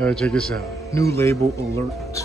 Uh, check this out. New label alert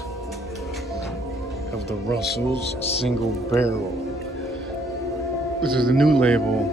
of the Russell's single barrel. This is the new label.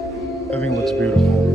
I think looks beautiful.